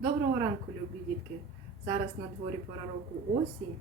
Доброго ранку, любі дітки! Зараз на дворі пора року осінь,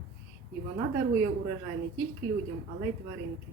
і вона дарує урожай не тільки людям, але й тваринки.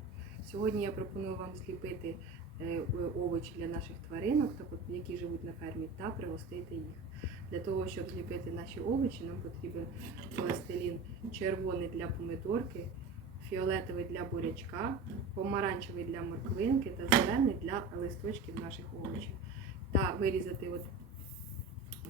Сьогодні я пропоную вам зліпити е, овочі для наших тваринок, які живуть на фермі, та пригостити їх. Для того, щоб зліпити наші овочі, нам потрібен пластилін червоний для помидорки, фіолетовий для бурячка, помаранчевий для морквинки та зелений для листочків наших овочів. Та вирізати от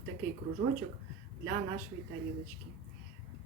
такий кружочок для нашої тарілочки.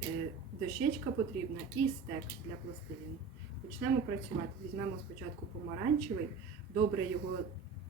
Е, Дощечка потрібна і стек для пластиліну. Почнемо працювати. Візьмемо спочатку помаранчевий, добре його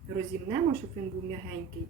розімнемо, щоб він був м'ягенький,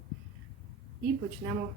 і почнемо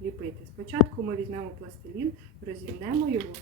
ліпити. Спочатку ми візьмемо пластилін, розімнемо його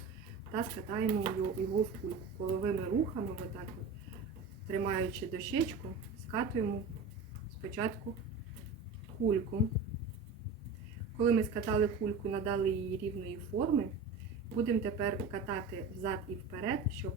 та скатаємо його в кульку. Коловими рухами, отак от, тримаючи дощечку, скатуємо спочатку кульку. Коли ми скатали кульку, надали їй рівної форми, будемо тепер катати взад і вперед, щоб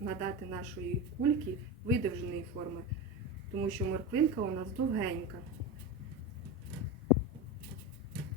надати нашої кульки видовженої форми, тому що морквинка у нас довгенька.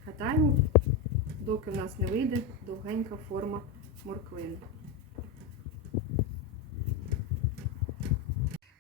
Катаємо, доки в нас не вийде довгенька форма морквини.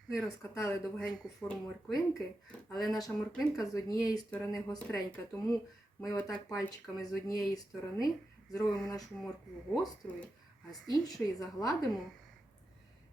Ми розкатали довгеньку форму морквинки, але наша морквинка з однієї сторони гостренька, тому ми отак пальчиками з однієї сторони зробимо нашу моркву гострою, а з іншої загладимо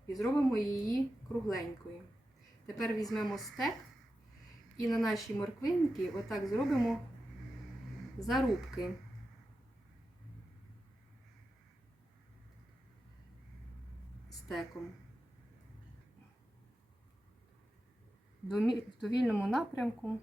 і зробимо її кругленькою. Тепер візьмемо стек і на нашій морквинці отак зробимо зарубки. Стеком. В довільному напрямку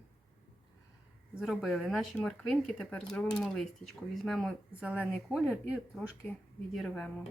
зробили. Наші морквинки тепер зробимо листячко. Візьмемо зелений колір і трошки відірвемо.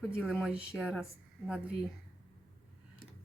Поділимо ще раз на дві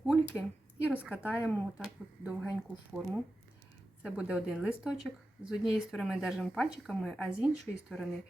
кульки і розкатаємо отак от довгеньку форму. Це буде один листочок. З однієї сторони держимо пальчиками, а з іншої сторони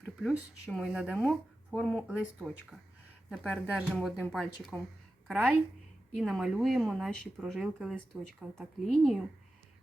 приплющимо і надамо форму листочка. Тепер держимо одним пальчиком край і намалюємо наші прожилки листочка. Так лінію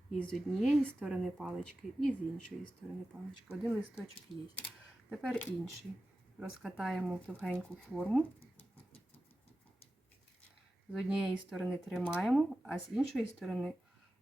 і з однієї сторони палички, і з іншої сторони палички. Один листочок є. Тепер інший. Розкатаємо в довгеньку форму. З однієї сторони тримаємо, а з іншої сторони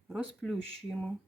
розплющуємо,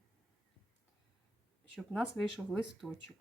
щоб у нас вийшов листочок.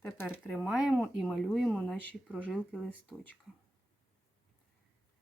Тепер тримаємо і малюємо наші прожилки листочка.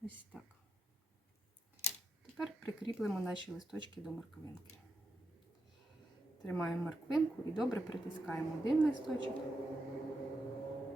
Ось так. Тепер прикріплемо наші листочки до морквинки. Тримаємо морквинку і добре притискаємо один листочок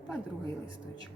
та другий листочок.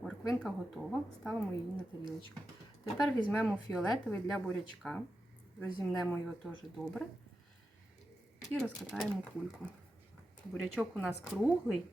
Морквинка готова, ставимо її на тарілочку. Тепер візьмемо фіолетовий для бурячка, розімнемо його теж добре і розкатаємо кульку. Бурячок у нас круглий,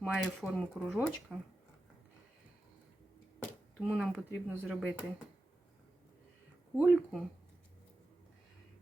має форму кружочка, тому нам потрібно зробити кульку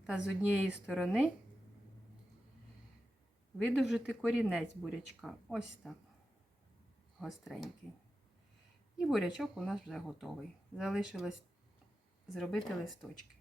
та з однієї сторони видовжити корінець бурячка. Ось так, гостренький. І бурячок у нас вже готовий. Залишилось зробити листочки.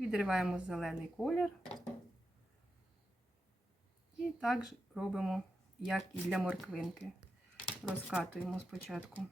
Відриваємо зелений колір. І так робимо, як і для морквинки. Розкатуємо спочатку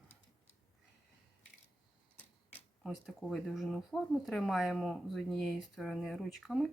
ось таку видовжену форму, тримаємо з однієї сторони ручками,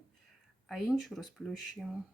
а іншу розплющуємо.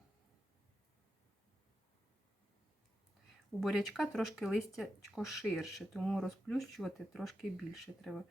У бурячка трошки листячко ширше, тому розплющувати трошки більше треба.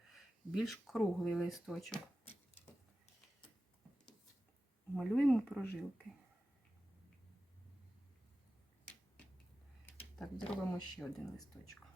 Більш круглий листочок. Малюємо прожилки. Так, зробимо ще один листочок.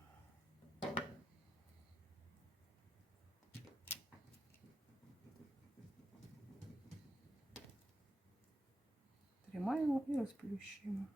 Тримаємо і розплющуємо.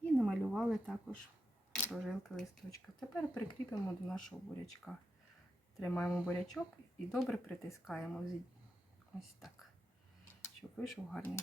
І намалювали також прожилки листочка. Тепер прикріпимо до нашого бурячка. Тримаємо бурячок і добре притискаємо ось так, щоб вийшов гарний,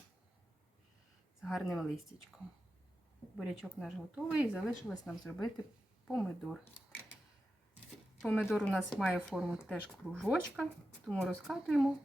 з гарним листячком. Бурячок наш готовий і залишилось нам зробити помидор. Помидор у нас має форму теж кружочка, тому розкатуємо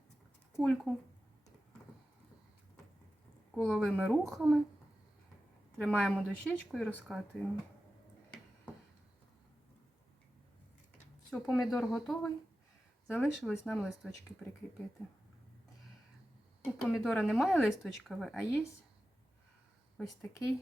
кульку коловими рухами, тримаємо дощечку і розкатуємо. Все, помідор готовий. Залишилось нам листочки прикріпити. У помідора немає листочкової, а є ось такий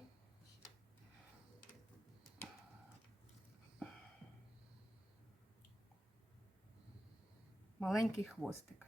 маленький хвостик.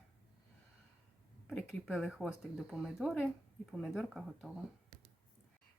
Прикріпили хвостик до помидори і помидорка готова.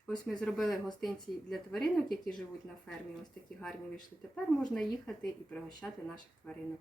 Ось ми зробили гостинці для тваринок, які живуть на фермі. Ось такі гарні вийшли. Тепер можна їхати і пригощати наших тваринок.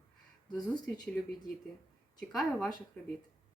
До зустрічі, любі діти! Чекаю ваших робіт!